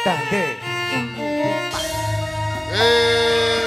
Dande. Eh,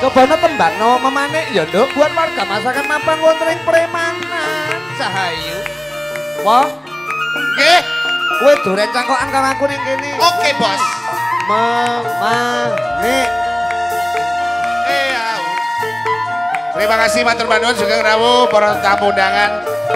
Coba no tembak no memane ya nduk buat warga masakan mampang wonten ing premanan. Sahayu. Wah, nggih. kowe duren cangkokan karo aku ning kene. Oke, Bos. Memane. Eh, au. Terima kasih matur nuwun juga rawuh para tamu undangan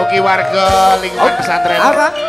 ugi warga lingkungan pesantren. Apa?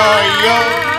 Yo,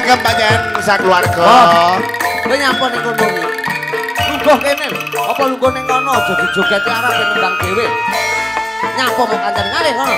kagem panjenengan sakeluarga. Oh. Kowe nyapa ning kono? Lungguh kene. Apa lungguh ning kono aja dijogeti arep nembang dhewe. Nyapa mau kancane ngalih kono.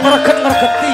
Ngreget-ngregeti.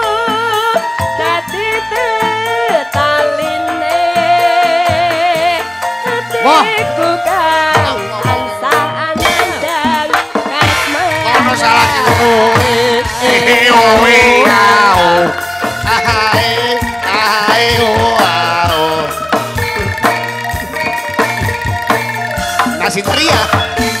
La sintonía.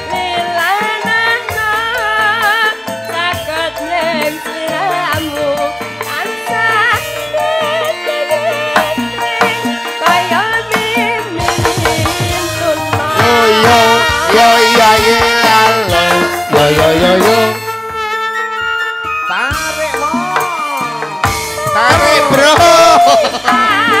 哈哈。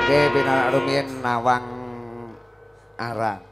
Oke, bina rumiyin nawang arang.